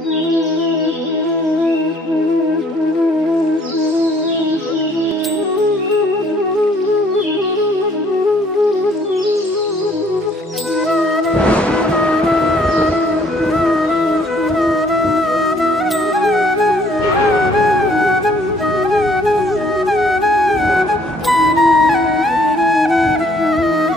Mm-hmm.